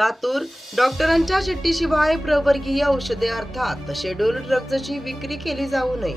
लातूर डॉक्टरांच्या चिठ्ठीशिवाय प्रवर्गीय औषधे अर्थात शेड्यूल ड्रग्जची विक्री केली जाऊ नये.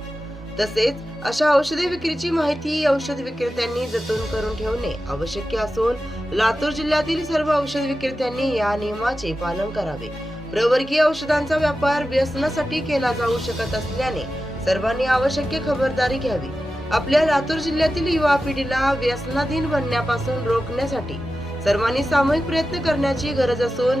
तसेच अशा औषधे विक्रीची माहिती औषध विक्रेत्यांनी जतन करून ठेवणे आवश्यक असून लातूर जिल्ह्यातील सर्व औषध विक्रेत्यांनी या नियमाचे पालन करावे. प्रवर्गीय औषधांचा व्यापार व्यसनासाठी केला जाऊ शकत असल्याने सर्वांनी आवश्यक खबरदारी घ्यावी. आपल्या लातूर जिल्ह्यातील युवा पिढीला व्यसनाधीन बनण्यापासून रोखण्यासाठी सर्वांनी सामूहिक प्रयत्न करण्याची गरज असून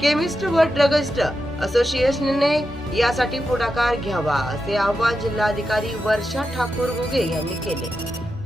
केमिस्ट व ड्रगिस्ट असोसिएशनने यासाठी पुढाकार घ्यावा असे आवाहन जिल्हाधिकारी वर्षा ठाकूर गुगे यांनी केले.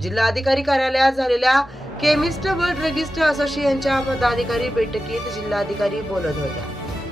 जिल्हाधिकारी कार्यालयात झालेल्या केमिस्ट व ड्रगिस्ट असोसिएशनच्या पदाधिकारी बैठकीत जिल्हाधिकारी बोलत होत्या.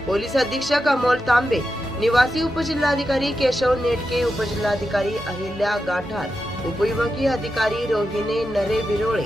पोलीस अधीक्षक अमोल तांबे निवासी उपजिल्हाधिकारी केशव नेटके उपजिल्हाधिकारी अहिल्या गाठार उपविभागीय अधिकारी रोहिणे नरे बिरोळे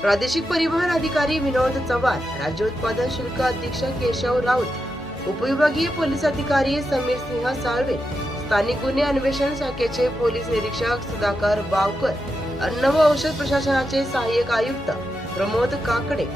प्रादेशिक परिवहन अधिकारी विनोद चव्हाण राज्य उत्पादन शुल्क अधीक्षक केशव राऊत उपविभागीय पोलीस अधिकारी समीर सिंह साळवे स्थानिक गुन्हे अन्वेषण शाखेचे पोलीस निरीक्षक सुधाकर बावकर अन्न व औषध प्रशासनाचे सहाय्यक आयुक्त प्रमोद काकडे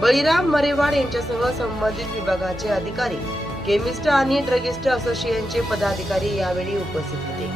बळीराम मरेवाड यांच्यासह संबंधित विभागाचे अधिकारी केमिस्ट आणि ड्रगिस्ट असोसिएशनचे पदाधिकारी यावेळी उपस्थित होते.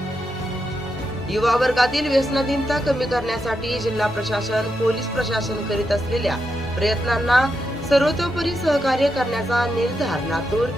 युवा वर्गातील व्यसनाधीनता कमी करण्यासाठी जिल्हा प्रशासन पोलीस प्रशासन करीत असलेल्या प्रयत्नांना सर्वतोपरी सहकार्य करण्याचा निर्धार लातूर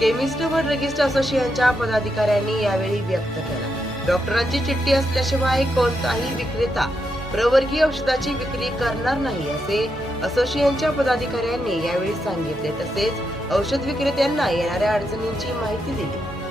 केमिस्ट व ड्रगिस्ट असोसिएशनच्या पदाधिकाऱ्यांनी यावेळी व्यक्त केला. डॉक्टरांची चिठ्ठी असल्याशिवाय कोणताही विक्रेता प्रवर्गीय औषधाची विक्री करणार नाही असे असोसिएशनच्या पदाधिकाऱ्यांनी यावेळी सांगितले. तसेच औषध विक्रेत्यांना येणाऱ्या अडचणींची माहिती दिली.